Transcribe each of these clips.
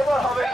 এবার হবে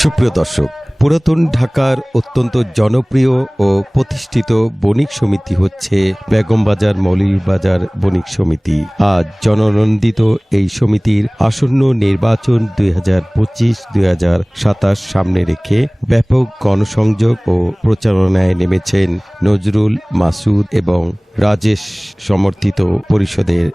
সুপ্রিয় দর্শক পুরাতন ঢাকার অত্যন্ত জনপ্রিয় ও প্রতিষ্ঠিত বণিক সমিতি হচ্ছে বেগমবাজার মৌলভীবাজার বণিক সমিতি। আজ জননন্দিত এই সমিতির আসন্ন নির্বাচন দুই হাজার পঁচিশ, দুই হাজার সাতাশ সামনে রেখে ব্যাপক গণসংযোগ ও প্রচারণায় নেমেছেন নজরুল মাসুদ এবং রাজেশ সমর্থিত পরিষদের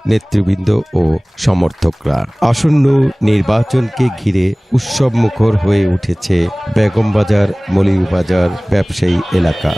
নেতৃবৃন্দ ও সমর্থকরা। আসন্ন নির্বাচনকে ঘিরে উৎসব মুখর হয়ে উঠেছে বেগমবাজার মলিবাজার ব্যবসায়ী এলাকা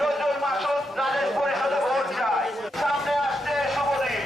নজরুল মাসুদ রাজেশ পরিষদে ভোট চাই সামনে আসছে শুভদিন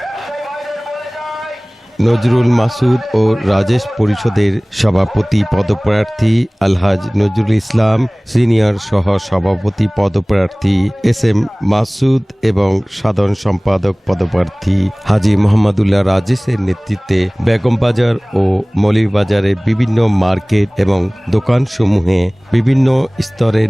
ব্যবসায়ী ভাইদের বলে যায় নজরুল মাসুদ ও রাজেশ পরিষদের সভাপতি পদপ্রার্থী আলহাজ নজরুল ইসলাম, সিনিয়র সহ সভাপতি পদপ্রার্থী এস এম মাসুদ এবং সাধারণ সম্পাদক পদপ্রার্থী হাজি মোহাম্মদুল্লাহ রাজেশের নেতৃত্বে বেগমবাজার ও মৌলভীবাজারের বিভিন্ন মার্কেট এবং দোকানসমূহে বিভিন্ন স্তরের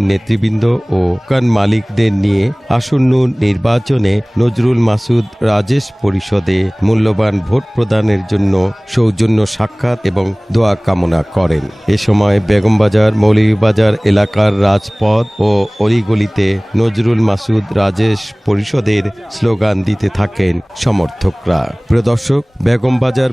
নেতৃবৃন্দ ও দোকান মালিকদের নিয়ে আসন্ন নির্বাচনে নজরুল মাসুদ রাজেশ পরিষদে মূল্যবান ভোট প্রদানের জন্য সৌজন্য সাক্ষাৎ এবং দোয়া কামনা করেন। এ সময় বেগমবাজার, মৌলভীবাজার এলাকার রাজপথ ও অলিগলিতে নজরুল মাসুদ রাজেশ পরিষদের স্লোগান দিতে থাকেন সমর্থকরা। প্রিয় দর্শক, বেগমবাজার,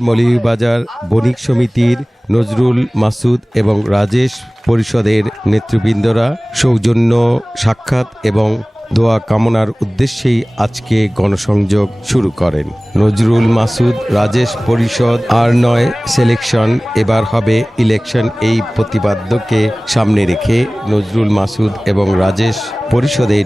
মৌলভীবাজার বণিক সমিতির নজরুল মাসুদ এবং রাজেশ পরিষদের নেতৃবৃন্দরা সৌজন্য সাক্ষাৎ এবং দোয়া কামনার উদ্দেশ্যেই আজকে গণসংযোগ শুরু করেন। নজরুল মাসুদ, রাজেশ পরিষদ আর নয় সিলেকশন এবার হবে ইলেকশন এই প্রতিপাদ্যকে সামনে রেখে নজরুল মাসুদ এবং রাজেশ পরিষদের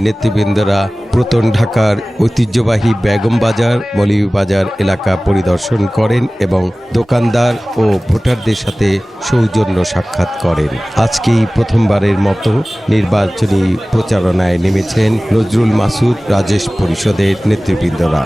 নেতৃবৃন্দরা প্রতন ঢাকার ঐতিহ্যবাহী বেগম বাজার মৌলভীবাজার এলাকা পরিদর্শন করেন এবং দোকানদার ও ভোটারদের সাথে সৌজন্য সাক্ষাৎ করেন। আজকেই প্রথমবারের মতো নির্বাচনী প্রচারণায় নেমেছেন নজরুল মাসুদ, রাজেশ পরিষদের নেতৃবৃন্দরা।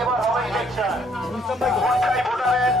এবার হবে ইলেকশন ভোটারের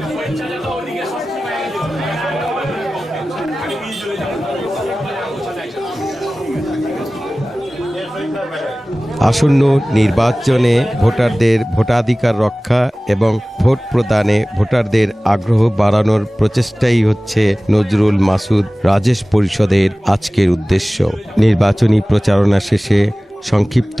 আসন্ন নির্বাচনে ভোটারদের ভোটাধিকার রক্ষা এবং ভোট প্রদানে ভোটারদের আগ্রহ বাড়ানোর প্রচেষ্টাই হচ্ছে নজরুল মাসুদ রাজেশ পরিষদের আজকের উদ্দেশ্য। নির্বাচনী প্রচারণা শেষে সংক্ষিপ্ত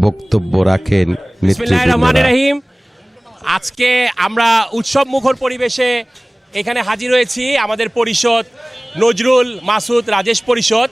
বক্তব্য রাখেন রহিম। আজকে আমরা উৎসব মুখর পরিবেশে এখানে হাজির হয়েছি আমাদের পরিষদ নজরুল মাসুদ রাজেশ পরিষদ।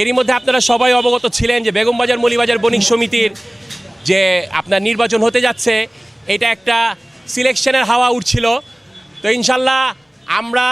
এরই মধ্যে আপনারা সবাই অবগত ছিলেন যে বেগমবাজার মলিবাজার বণিক সমিতির যে আপনার নির্বাচন হতে যাচ্ছে, এটা একটা সিলেকশনের হাওয়া উঠছিল। তো ইনশাল্লাহ আমরা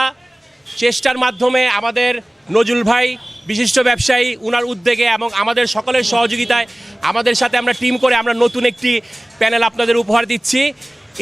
চেষ্টার মাধ্যমে আমাদের নজরুল ভাই, বিশিষ্ট ব্যবসায়ী, উনার উদ্যোগে এবং আমাদের সকলের সহযোগিতায় আমাদের সাথে আমরা টিম করে আমরা নতুন একটি প্যানেল আপনাদের উপহার দিচ্ছি।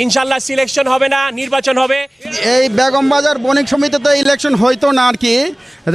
ইনশাল্লাহ সিলেকশন হবে না নির্বাচন হবে। এই বেগম বাজার বণিক সমিতিতে ইলেকশন হইতো না আর কি।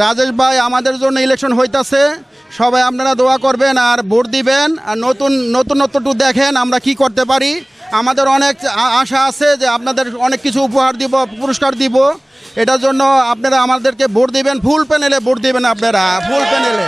রাজেশ ভাই আমাদের জন্য ইলেকশন হইতাছে। সবাই আপনারা দোয়া করবেন আর ভোট দিবেন। আর নতুন নতুন নতুন দেখেন আমরা কি করতে পারি। আমাদের অনেক আশা আছে যে আপনাদের অনেক কিছু উপহার দিব পুরস্কার দিব। এটার জন্য আপনারা আমাদেরকে ভোট দিবেন। ফুল প্যানেলে ভোট দিবেন আপনারা ফুল প্যানেলে।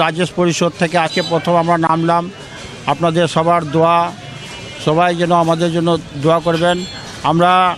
রাজেশ পরিষদ থেকে আজকে প্রথম আমরা নামলাম। আপনাদের সবার দোয়া সবাই যেন আমাদের জন্য দোয়া করবেন। আমরা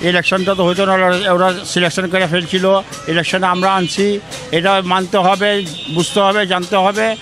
ইলেকশনটা তো হইতো না, ওরা- সিলেকশন করে ফেলছিল। ইলেকশনে আমরা আনছি। এটা মানতে হবে, বুঝতে হবে, জানতে হবে।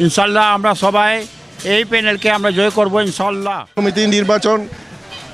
ইনশাল্লাহ আমরা সবাই এই প্যানেলকে আমরা জয় করব ইনশাল্লাহ সমিতি নির্বাচন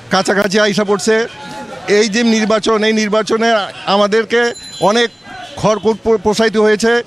কাছাকাছি আইসা পড়ছে। এই যে নির্বাচন, এই নির্বাচনে আমাদেরকে অনেক খড়কুট প্রসারিত হয়েছে।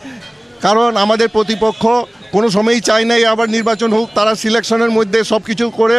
কারণ আমাদের প্রতিপক্ষ কোনো সময়ই চাই নাই, আবার নির্বাচন হোক, তারা সিলেকশনের মধ্যে সব কিছু করে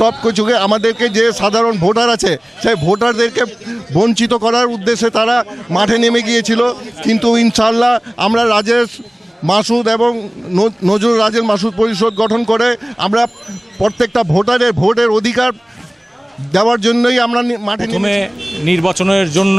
সব কিছুকে আমাদেরকে যে সাধারণ ভোটার আছে, সেই ভোটারদেরকে বঞ্চিত করার উদ্দেশ্যে তারা মাঠে নেমে গিয়েছিল। কিন্তু ইনশাল্লাহ আমরা রাজেশ মাসুদ এবং নজরুল রাজের মাসুদ পরিষদ গঠন করে আমরা প্রত্যেকটা ভোটারের ভোটের অধিকার দেওয়ার জন্যই আমরা মাঠে নেমে নির্বাচনের জন্য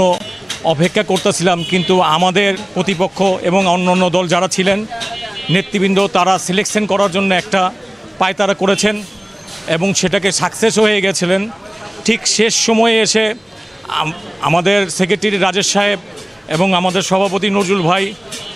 অপেক্ষা করতেছিলাম, কিন্তু আমাদের প্রতিপক্ষ এবং অন্যান্য দল যারা ছিলেন নেতৃবৃন্দ তারা সিলেকশন করার জন্য একটা পায়তারা করেছেন এবং সেটাকে সাকসেস হয়ে গেছিলেন। ঠিক শেষ সময়ে এসে আমাদের সেক্রেটারি রাজেশ সাহেব এবং আমাদের সভাপতি নজরুল ভাই,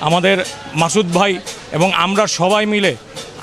আমাদের মাসুদ ভাই এবং আমরা সবাই মিলে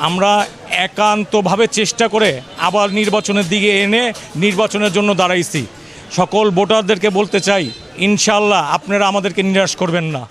আমরা একান্তভাবে চেষ্টা করে আবার নির্বাচনের দিকে এনে নির্বাচনের জন্য দাঁড়াইছি। সকল ভোটারদেরকে বলতে চাই ইনশাল্লাহ আপনারা আমাদেরকে নিরাশ করবেন না।